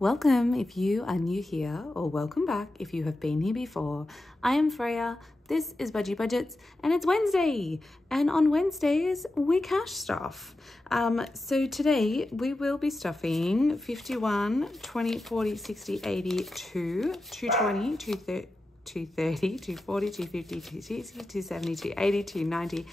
Welcome if you are new here, or welcome back if you have been here before. I am Freya. This is Budgie Budgets, and it's Wednesday. And on Wednesdays, we cash stuff. Um, so today we will be stuffing 51, 20, 40, 60, 80, 2, 220, 230. 230, 240, 250, 260, 270, 280, 290,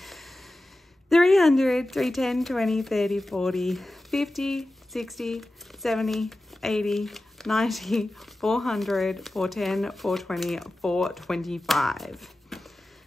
300, 310, 20, 30, 40, 50, 60, 70, 80, 90, 400, 410, 420, 425.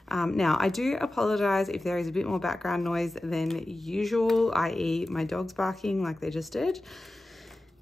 Um, now, I do apologize if there is a bit more background noise than usual, i.e., my dog's barking like they just did.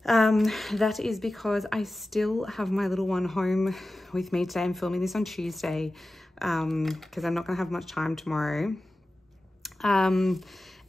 Um, that is because I still have my little one home with me today. I'm filming this on Tuesday because um, I'm not going to have much time tomorrow. Um,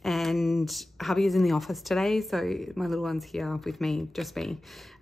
and hubby is in the office today, so my little one's here with me, just me.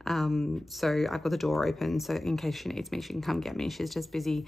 Um, so I've got the door open, so in case she needs me, she can come get me. She's just busy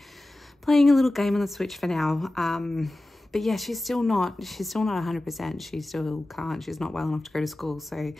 playing a little game on the Switch for now. Um, but yeah, she's still not, she's still not 100%. She still can't, she's not well enough to go to school. So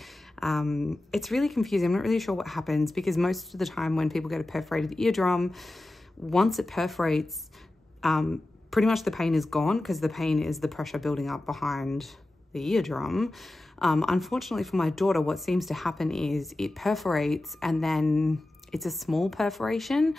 um, it's really confusing. I'm not really sure what happens because most of the time when people get a perforated eardrum, once it perforates, um, pretty much the pain is gone because the pain is the pressure building up behind the eardrum. Um, unfortunately for my daughter, what seems to happen is it perforates and then it's a small perforation.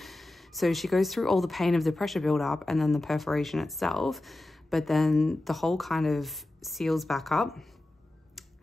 So she goes through all the pain of the pressure buildup and then the perforation itself, but then the hole kind of seals back up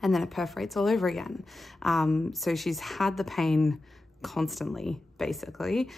and then it perforates all over again. Um, so she's had the pain constantly, basically.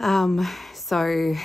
Um, so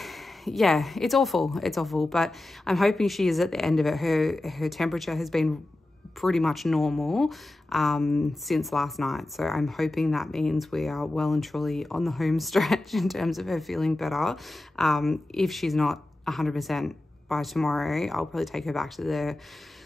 yeah, it's awful. It's awful, but I'm hoping she is at the end of it. Her her temperature has been pretty much normal um, since last night. So I'm hoping that means we are well and truly on the home stretch in terms of her feeling better. Um, if she's not 100% by tomorrow, I'll probably take her back to the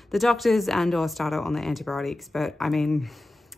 the doctors and or start her on the antibiotics. But I mean,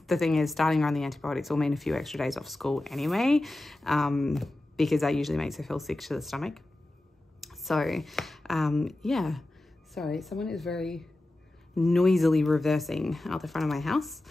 the thing is, starting her on the antibiotics will mean a few extra days off school anyway, um, because that usually makes her feel sick to the stomach. So, um, yeah. Sorry, someone is very noisily reversing out the front of my house.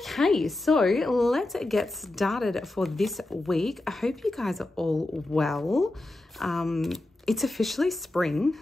Okay, so let's get started for this week. I hope you guys are all well. Um, it's officially spring.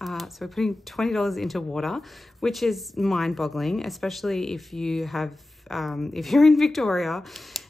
Uh, so we're putting $20 into water, which is mind boggling, especially if you have, um, if you're in Victoria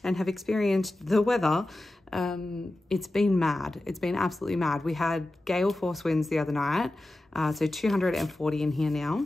and have experienced the weather um, it's been mad. It's been absolutely mad. We had gale force winds the other night, uh, so 240 in here now.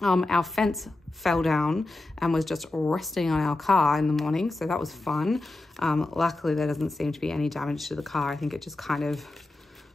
Um, our fence fell down and was just resting on our car in the morning, so that was fun. Um, luckily, there doesn't seem to be any damage to the car. I think it just kind of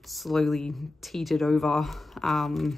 slowly teetered over. Um,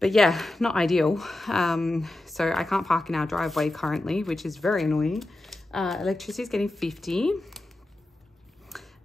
but yeah, not ideal. Um, so I can't park in our driveway currently, which is very annoying. Uh, electricity is getting 50.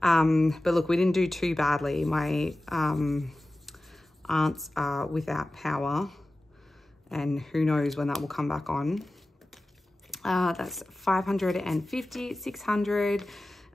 Um, but look, we didn't do too badly. My um, aunts are without power and who knows when that will come back on. Uh, that's 550, 600,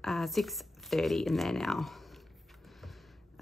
uh, 630 in there now.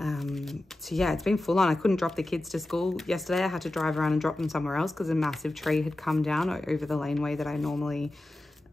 Um, so yeah, it's been full on. I couldn't drop the kids to school yesterday. I had to drive around and drop them somewhere else because a massive tree had come down over the laneway that I normally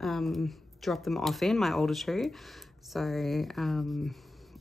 um, drop them off in, my older two. So, um,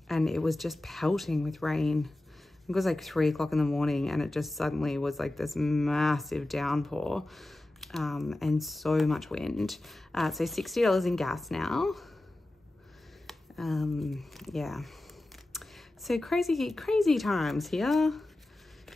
and it was just pelting with rain. It was like three o'clock in the morning and it just suddenly was like this massive downpour um, and so much wind. Uh, so $60 in gas now. Um, yeah. So crazy, crazy times here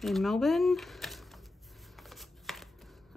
in Melbourne.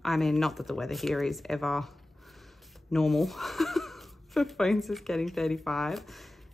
I mean, not that the weather here is ever normal. phones is getting 35.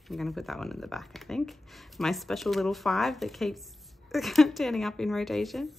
I'm gonna put that one in the back, I think. My special little five that keeps turning up in rotation.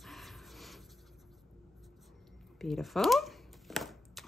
Beautiful.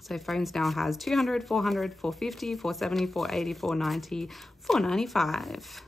So phones now has 200, 400, 450, 470, 480, 490, 495.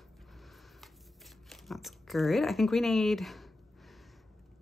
That's good. I think we need,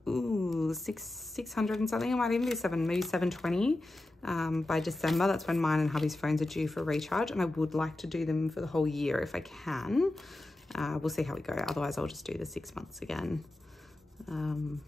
ooh, six, 600 and something. It might even be seven, maybe 720 um, by December. That's when mine and hubby's phones are due for recharge and I would like to do them for the whole year if I can. Uh, we'll see how we go. Otherwise, I'll just do the six months again. Um,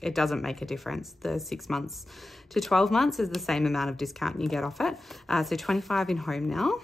it doesn't make a difference. The six months to 12 months is the same amount of discount you get off it. Uh, so 25 in home now.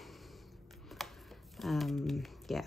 Um, yeah.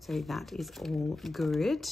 So that is all good.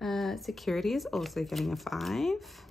Uh, security is also getting a five.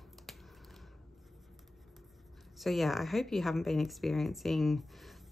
So yeah, I hope you haven't been experiencing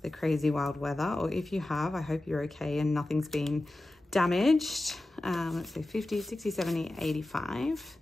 the crazy wild weather, or if you have, I hope you're okay and nothing's been damaged. Um, let's say 50, 60, 70, 85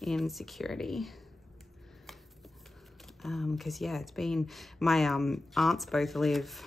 in security. Because um, yeah, it's been, my um, aunts both live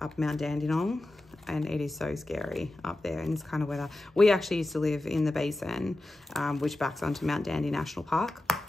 up Mount Dandenong and it is so scary up there in this kind of weather. We actually used to live in the basin, um, which backs onto Mount Dandy National Park.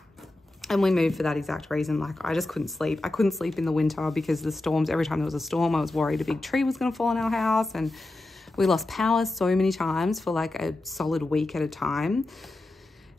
And we moved for that exact reason. Like, I just couldn't sleep. I couldn't sleep in the winter because the storms, every time there was a storm, I was worried a big tree was going to fall on our house. And we lost power so many times for like a solid week at a time.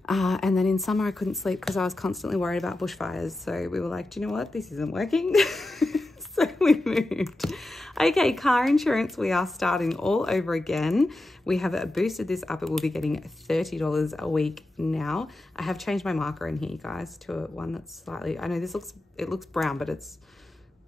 Uh, and then in summer, I couldn't sleep because I was constantly worried about bushfires. So we were like, do you know what? This isn't working. so we moved. Okay, car insurance, we are starting all over again. We have boosted this up. It will be getting $30 a week now. I have changed my marker in here, guys, to one that's slightly, I know this looks, it looks brown, but it's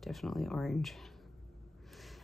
definitely orange.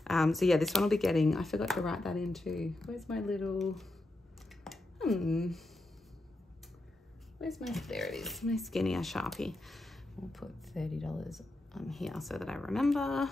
Um, so yeah, this one will be getting, I forgot to write that into, where's my little, hmm, where's my, there it is, my skinnier Sharpie. We'll put $30 on here so that I remember.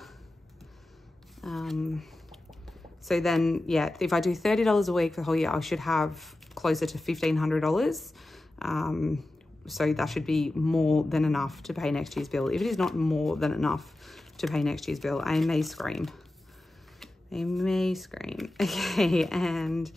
Um, so then, yeah, if I do $30 a week for the whole year, I should have closer to $1,500. Um, so that should be more than enough to pay next year's bill. If it is not more than enough to pay next year's bill, I may scream. I may scream. Okay, and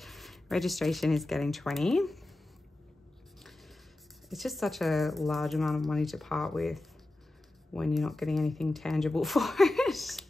registration is getting 20. It's just such a large amount of money to part with when you're not getting anything tangible for it. so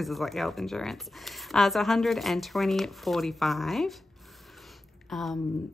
this is like health insurance. Uh, so 120, 45. Um,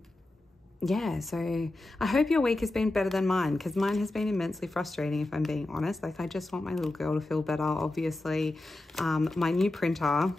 yeah, so I hope your week has been better than mine because mine has been immensely frustrating if I'm being honest. Like I just want my little girl to feel better, obviously. Um, my new printer,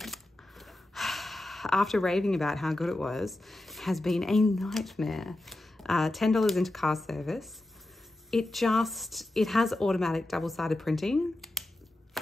after raving about how good it was, has been a nightmare. Uh, $10 into car service. It just, it has automatic double-sided printing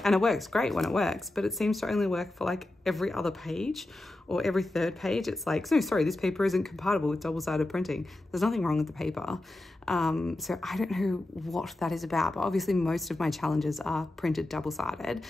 and it works great when it works, but it seems to only work for like every other page or every third page. It's like, no, sorry, this paper isn't compatible with double-sided printing. There's nothing wrong with the paper. Um, so I don't know what that is about, but obviously most of my challenges are printed double-sided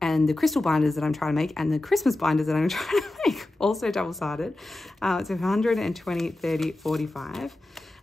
and the crystal binders that I'm trying to make and the Christmas binders that I'm trying to make also double-sided. Uh, so 120, 30, 45.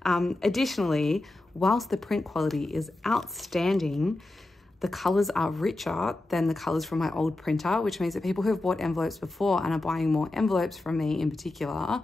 Um, additionally, whilst the print quality is outstanding, the colors are richer than the colors from my old printer, which means that people who have bought envelopes before and are buying more envelopes from me in particular,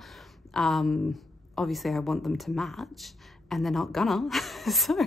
um, obviously I want them to match and they're not gonna. so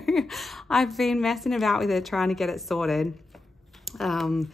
I've been messing about with it, trying to get it sorted. Um,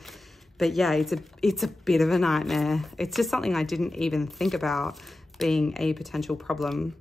but yeah, it's a, it's a bit of a nightmare. It's just something I didn't even think about being a potential problem,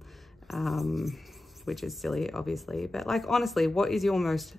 um, which is silly, obviously. But like, honestly, what is your most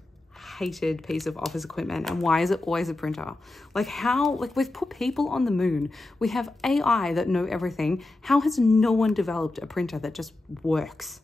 hated piece of office equipment and why is it always a printer? Like how like we've put people on the moon. We have ai that know everything. How has no one developed a printer that just works?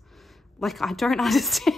Like i don't understand.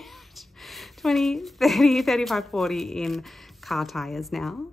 20 30 35 40 in car tires now.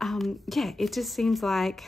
Um yeah it just seems like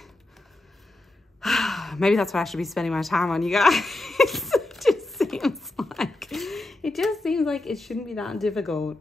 maybe that's what i should be spending my time on you guys. It just seems like it just seems like it shouldn't be that difficult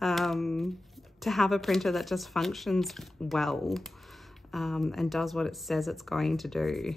um, to have a printer that just functions well um, and does what it says it's going to do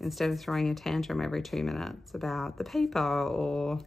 instead of throwing a tantrum every two minutes about the paper or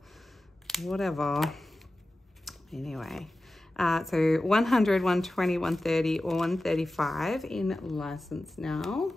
whatever. Anyway, uh, so 100, 120, 130 or 135 in license now.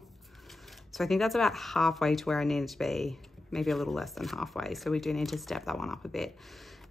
So I think that's about halfway to where I needed to be, maybe a little less than halfway. So we do need to step that one up a bit.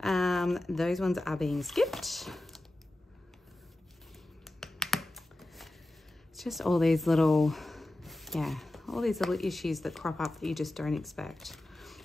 Um, those ones are being skipped. It's just all these little, yeah, all these little issues that crop up that you just don't expect.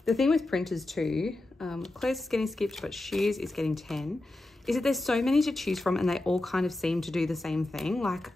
The thing with printers too, um, clothes is getting skipped, but shoes is getting 10, is that there's so many to choose from and they all kind of seem to do the same thing. Like,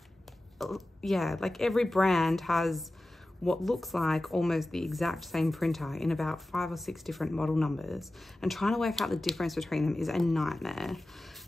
yeah, like every brand has what looks like almost the exact same printer in about five or six different model numbers and trying to work out the difference between them is a nightmare.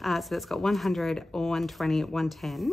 Uh, so that's got 100, 120, 110.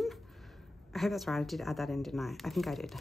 I hope that's right. I did add that in, didn't I? I think I did.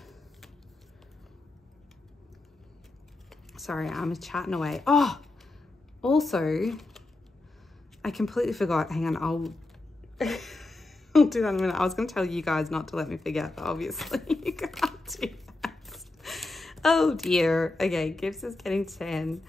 Sorry, I'm chatting away. Oh, also, I completely forgot. Hang on, I'll, I'll do that in a minute. I was going to tell you guys not to let me forget, but obviously you can't do. Oh dear. Okay, Gibbs is getting 10.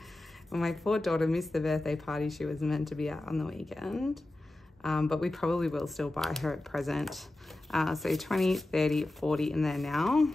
Well, my poor daughter missed the birthday party she was meant to be at on the weekend. Um, but we probably will still buy her a present. Uh, so 20, 30, 40 in there now.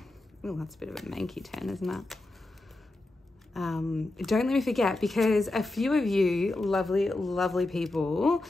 Oh, that's a bit of a manky 10, isn't it? Um, don't let me forget because a few of you lovely, lovely people,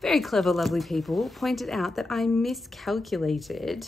very clever, lovely people, pointed out that I miscalculated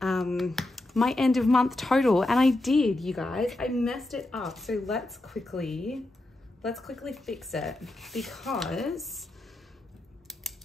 um, my end of month total. And I did, you guys. I messed it up. So let's quickly, let's quickly fix it because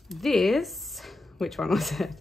this, which one was it?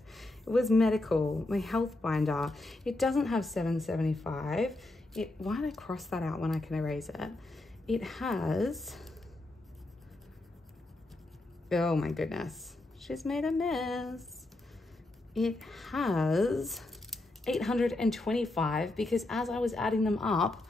It was medical, my health binder. It doesn't have 775. It, why did I cross that out when I can erase it? It has, oh my goodness, she's made a mess. It has 825 because as I was adding them up,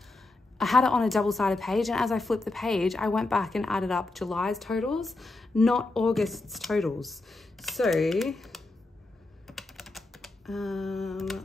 I had it on a double-sided page and as I flipped the page, I went back and added up July's totals, not August's totals. So, um,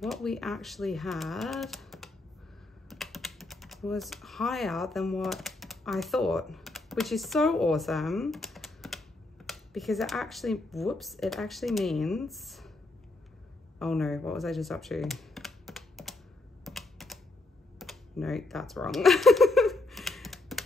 what we actually had was higher than what I thought, which is so awesome because it actually, whoops, it actually means, oh no, what was I just up to? No, that's wrong.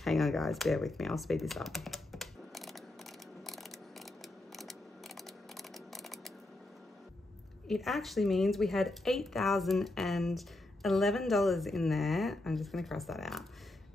Hang on guys, bear with me, I'll speed this up. It actually means we had 8,011 dollars in there. I'm just gonna cross that out.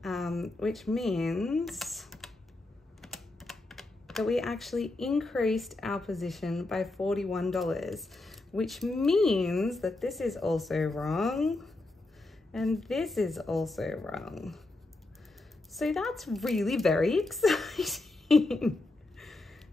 Um, which means that we actually increased our position by $41, which means that this is also wrong and this is also wrong. So that's really very exciting.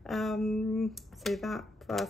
um, so that plus,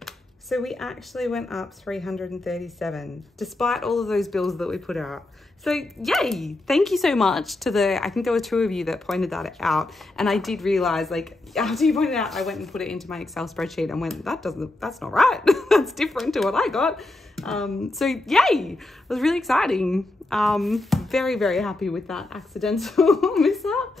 so we actually went up 337 despite all of those bills that we put out. So yay, thank you so much to the, I think there were two of you that pointed that out. And I did realize like, after you pointed it out, I went and put it into my Excel spreadsheet and went, that doesn't, that's not right. that's different to what I got. Um, so yay, it was really exciting. Um, very, very happy with that accidental mishap.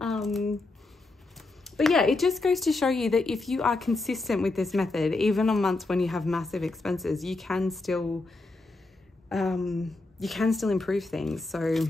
Um, but yeah, it just goes to show you that if you are consistent with this method, even on months when you have massive expenses, you can still, um, you can still improve things. So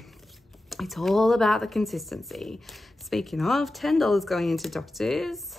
it's all about the consistency. Speaking of, $10 going into doctors.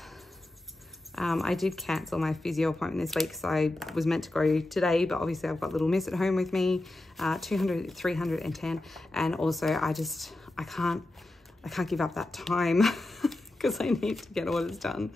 Um, I did cancel my physio appointment this week, so I was meant to go today, but obviously I've got little miss at home with me, uh, 200, 310. And also I just, I can't, I can't give up that time because I need to get orders done.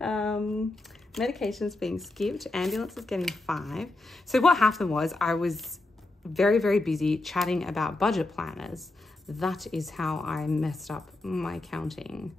Um, medications being skipped, ambulance is getting five. So what happened was I was very, very busy chatting about budget planners. That is how I messed up my counting.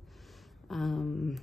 Um,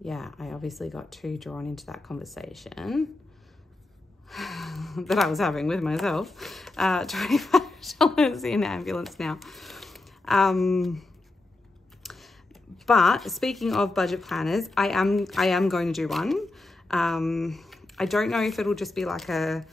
yeah, I obviously got too drawn into that conversation that I was having with myself. Uh, $25 in ambulance now. Um, but speaking of budget planners, I am I am going to do one. Um, I don't know if it'll just be like a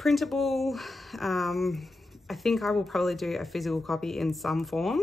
printable. Um, I think I will probably do a physical copy in some form.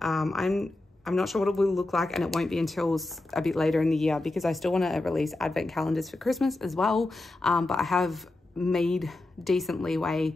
Um, I'm I'm not sure what it will look like and it won't be until a bit later in the year because I still want to release advent calendars for Christmas as well. Um, but I have made decent leeway.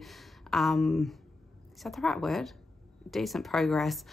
Um, is that the right word? Decent progress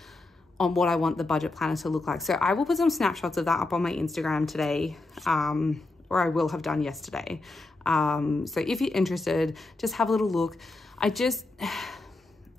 on what I want the budget planner to look like. So I will put some snapshots of that up on my Instagram today, um, or I will have done yesterday. Um, so if you're interested, just have a little look. I just,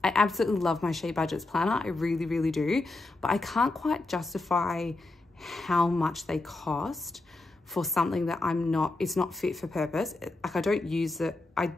I absolutely love my She Budgets planner. I really, really do. But I can't quite justify how much they cost for something that I'm not, it's not fit for purpose. Like I don't use it. I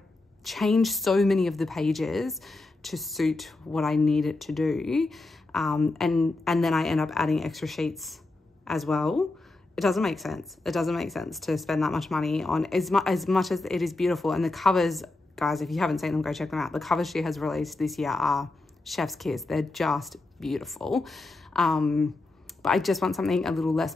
change so many of the pages to suit what I need it to do. Um, and, and then I end up adding extra sheets as well. It doesn't make sense. It doesn't make sense to spend that much money on as, mu- as much as it is beautiful. And the covers, guys, if you haven't seen them, go check them out. The covers she has released this year are chef's kiss. They're just beautiful. Um, but I just want something a little less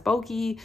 bulky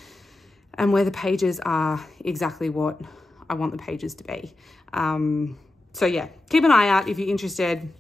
and where the pages are exactly what I want the pages to be. Um, so yeah, keep an eye out if you're interested.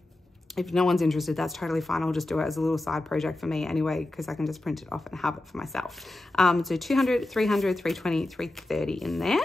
If no one's interested, that's totally fine. I'll just do it as a little side project for me anyway, because I can just print it off and have it for myself. Um, so 200, 300, 320, 330 in there.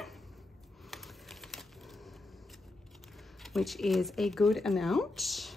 Which is a good amount.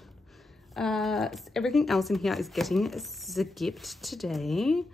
Uh, everything else in here is getting skipped today.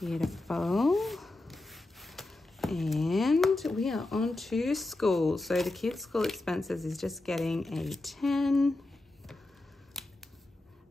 Beautiful. And we are on to school. So the kids' school expenses is just getting a 10.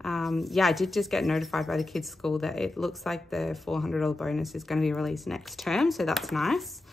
Um, yeah, I did just get notified by the kids' school that it looks like the $400 bonus is going to be released next term. So that's nice.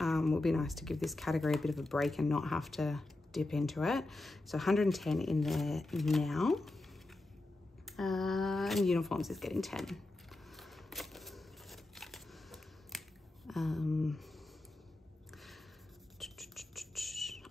Um, will be nice to give this category a bit of a break and not have to dip into it. So 110 in there now. Uh, and uniforms is getting 10. Um,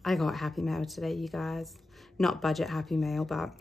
I got Happy Mail today, you guys. Not budget Happy Mail, but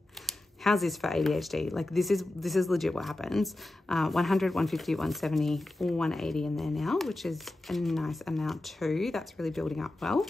how's this for ADHD? Like this is this is legit what happens. Uh, 100, 150, 170, 180 in there now, which is a nice amount too. That's really building up well.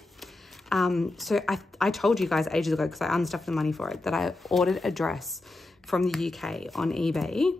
Um, so I, I told you guys ages ago, because I unstuffed the money for it, that I ordered a dress from the UK on eBay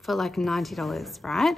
for like $90, right?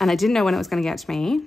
And I didn't know when it was going to get to me.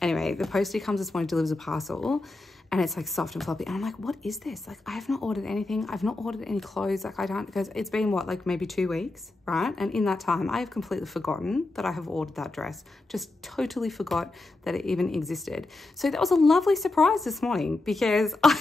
Anyway, the postie comes this morning, delivers a parcel, and it's like soft and floppy. And I'm like, what is this? Like, I have not ordered anything. I've not ordered any clothes. Like, I don't, because it's been what, like maybe two weeks, right? And in that time, I have completely forgotten that I have ordered that dress. Just totally forgot that it even existed. So that was a lovely surprise this morning because I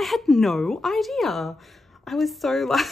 I had no idea. I was so like,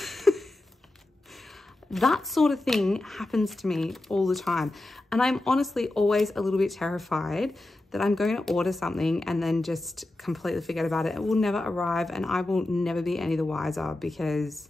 that sort of thing happens to me all the time. And I'm honestly always a little bit terrified that I'm going to order something and then just completely forget about it. It will never arrive and I will never be any the wiser because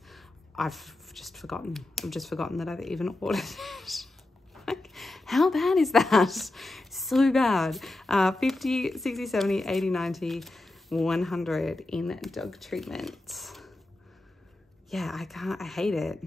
I've just forgotten. I've just forgotten that I've even ordered it. like, how bad is that? So bad. Uh, 50, 60, 70, 80, 90, 100 in dog treatment. Yeah, I can't, I hate it.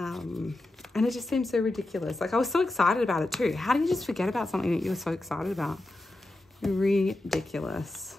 Um, and it just seems so ridiculous. Like I was so excited about it too. How do you just forget about something that you were so excited about? Ridiculous.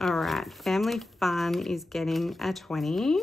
All right, family fun is getting a 20.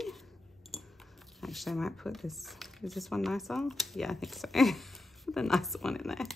Actually, I might put this, is this one nicer? Yeah, I think so. the nicer one in there.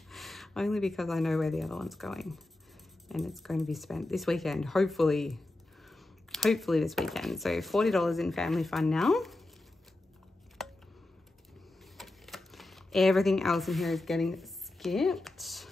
Only because I know where the other one's going. And it's going to be spent this weekend, hopefully, hopefully this weekend. So $40 in family fun now. Everything else in here is getting skipped.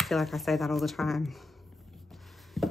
I feel like I say that all the time.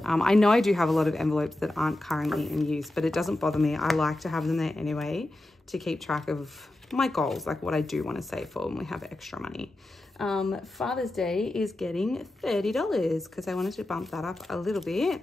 Um, I know I do have a lot of envelopes that aren't currently in use, but it doesn't bother me. I like to have them there anyway to keep track of my goals, like what I do want to save for when we have extra money. Um, Father's Day is getting $30 because I wanted to bump that up a little bit.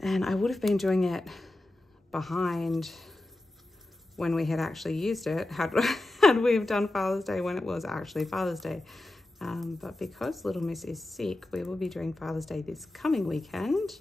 And I would have been doing it behind when we had actually used it, had we have done Father's Day when it was actually Father's Day. Um, but because Little Miss is sick, we will be doing Father's Day this coming weekend.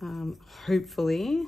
Um, hopefully.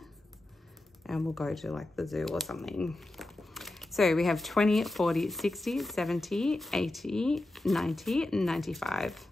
And we'll go to like the zoo or something. So we have 20, 40, 60, 70, 80, 90, 95.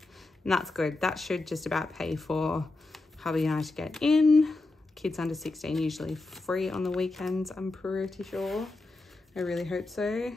And that's good. That should just about pay for hubby and I to get in kids under 16 usually free on the weekends, I'm pretty sure. I really hope so.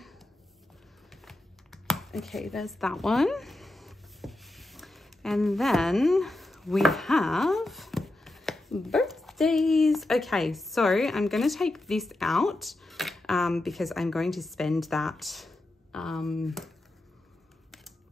Okay, there's that one. And then we have birthdays. Okay, so I'm going to take this out um, because I'm going to spend that um,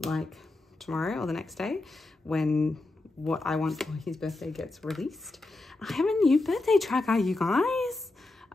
like tomorrow or the next day when what I want for his birthday gets released. I have a new birthday tracker, you guys.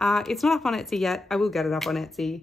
Uh, it's not up on Etsy yet. I will get it up on Etsy.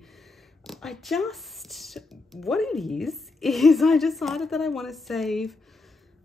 I just, what it is, is I decided that I want to save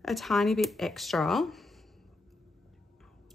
a tiny bit extra.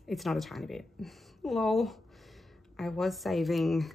It's not a tiny bit. Lol. I was saving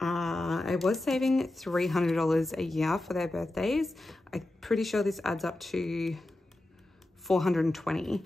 uh, I was saving $300 a year for their birthdays. I'm pretty sure this adds up to 420.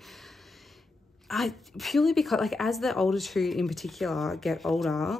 I purely because like as the older two in particular get older,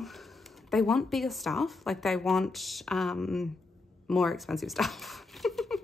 they want bigger stuff. Like they want um, more expensive stuff.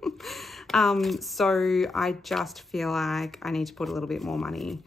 um, so I just feel like I need to put a little bit more money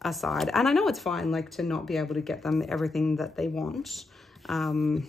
aside. And I know it's fine like to not be able to get them everything that they want. Um,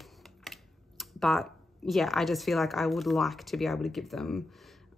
but yeah, I just feel like I would like to be able to give them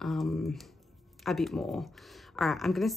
um, a bit more. All right, I'm going to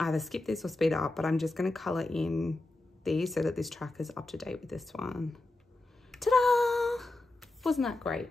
either skip this or speed up, but I'm just going to color in these so that this track is up to date with this one. Ta-da! Wasn't that great?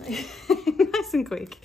nice and quick.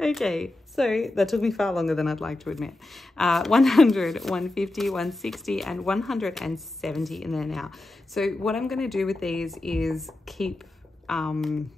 Okay, so that took me far longer than I'd like to admit. Uh, 100, 150, 160, and 170 in there now. So what I'm going to do with these is keep um,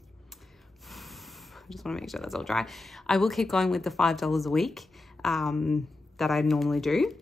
I just want to make sure that's all dry. I will keep going with the $5 a week um, that I normally do.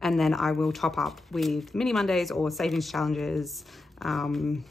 And then I will top up with mini Mondays or savings challenges um,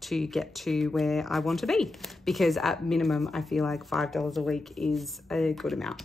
to get to where I want to be. Because at minimum, I feel like $5 a week is a good amount.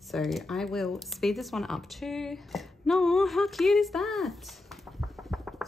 So I will speed this one up to, no, how cute is that?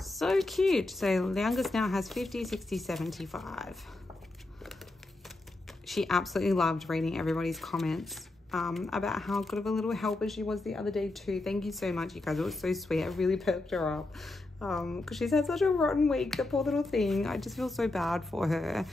So cute. So the youngest now has 50, 60, 75. She absolutely loved reading everybody's comments um, about how good of a little helper she was the other day too. Thank you so much, you guys. It was so sweet. It really perked her up because um, she's had such a rotten week, the poor little thing. I just feel so bad for her.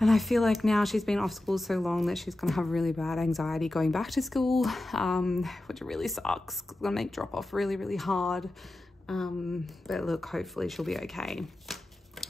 And I feel like now she's been off school so long that she's going to have really bad anxiety going back to school, um, which really sucks. Going to make drop off really, really hard. Um, but look, hopefully she'll be okay.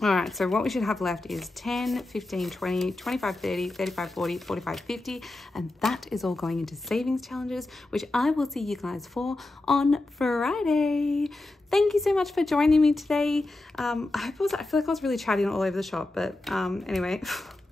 All right, so what we should have left is 10, 15, 20, 25, 30, 35, 40, 45, 50, and that is all going into savings challenges, which I will see you guys for on Friday. Thank you so much for joining me today. Um, I, was, I feel like I was really chatting all over the shop, but um, anyway,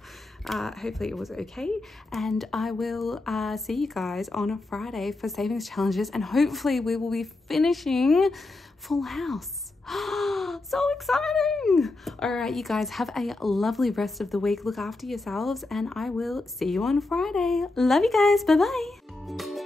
uh, hopefully it was okay. And I will uh, see you guys on Friday for savings challenges, and hopefully we will be finishing Full House. so exciting! All right, you guys, have a lovely rest of the week. Look after yourselves, and I will see you on Friday. Love you guys. Bye bye.